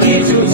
Latitude.